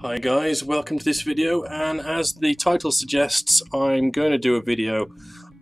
Hi guys, welcome to this video and as the title suggests I'm going to do a video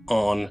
on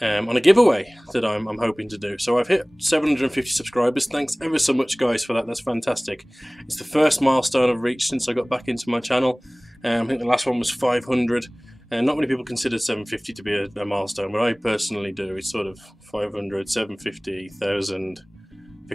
um, on a giveaway that I'm, I'm hoping to do. So I've hit 750 subscribers, thanks ever so much guys for that, that's fantastic. It's the first milestone I've reached since I got back into my channel. Um, I think the last one was 500 and not many people consider 750 to be a, a milestone, but I personally do. It's sort of 500, 750, 1000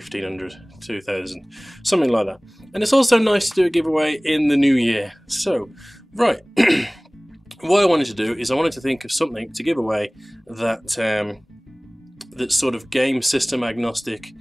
1500 2000 something like that. And it's also nice to do a giveaway in the new year. So right what I wanted to do is I wanted to think of something to give away that um, that's sort of game system agnostic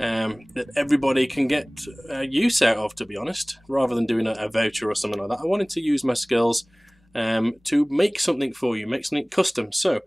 um, that everybody can get uh, use out of to be honest rather than doing a, a, voucher or something like that. I wanted to use my skills um, to make something for you make something custom so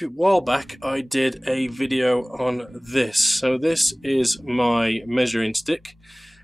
a while back I did a video on this. So this is my measuring stick.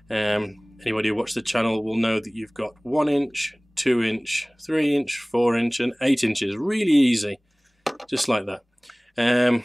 Um, anybody who watched the channel will know that you've got one inch, two inch, three inch, four inch and eight inches. Really easy, just like that. Um,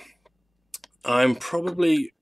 I'm probably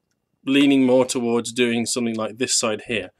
leaning more towards doing something like this side here.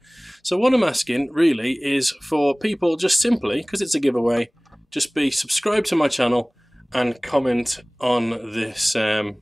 So what I'm asking really is for people just simply, because it's a giveaway, just be subscribed to my channel and comment on this um,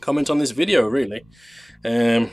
comment on this video really. Um,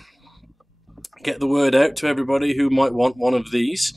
get the word out to everybody who might want one of these.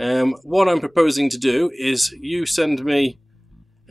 Um, what I'm proposing to do is you send me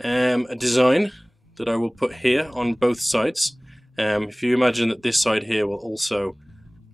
um, a design that I will put here on both sides. Um, if you imagine that this side here will also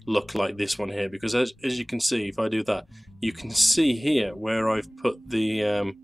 look like this one here because as, as you can see if I do that you can see here where I've put the um,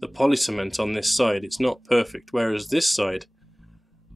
the poly cement on this side it's not perfect whereas this side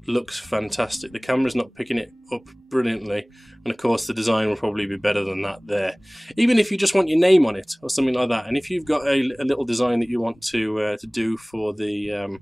looks fantastic. The camera's not picking it up brilliantly and of course the design will probably be better than that there. Even if you just want your name on it or something like that and if you've got a, a little design that you want to uh, to do for the um,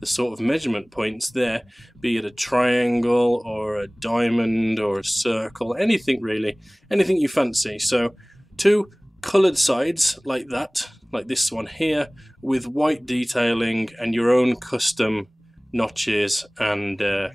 the sort of measurement points there be it a triangle or a diamond or a circle anything really anything you fancy. So two colored sides like that like this one here with white detailing and your own custom notches and uh,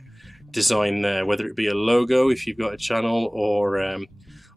design there whether it be a logo if you've got a channel or um,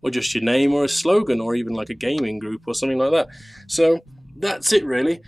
or just your name or a slogan or even like a gaming group or something like that. So that's it really.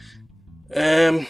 Um,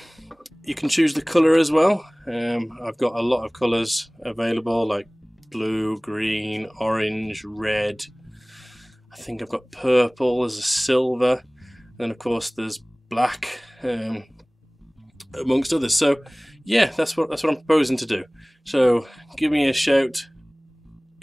you can choose the color as well. Um, I've got a lot of colors available like blue green orange red. I think I've got purple there's a silver then of course there's black, um, amongst others. So yeah, that's what that's what I'm proposing to do. So give me a shout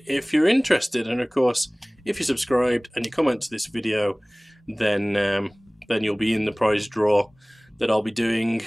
if you're interested, and of course, if you're subscribed and you comment to this video, then um, then you'll be in the prize draw that I'll be doing.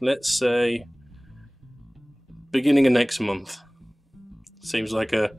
Let's say beginning of next month. Seems like a,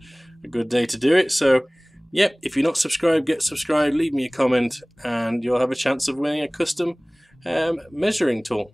a good day to do it. So yep, if you're not subscribed, get subscribed, leave me a comment, and you'll have a chance of winning a custom um, measuring tool.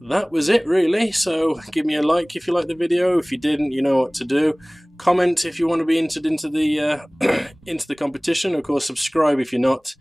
That was it really, so give me a like if you liked the video, if you didn't, you know what to do. Comment if you want to be entered into the, uh, into the competition, of course subscribe if you're not,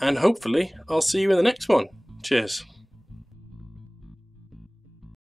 and hopefully I'll see you in the next one. Cheers.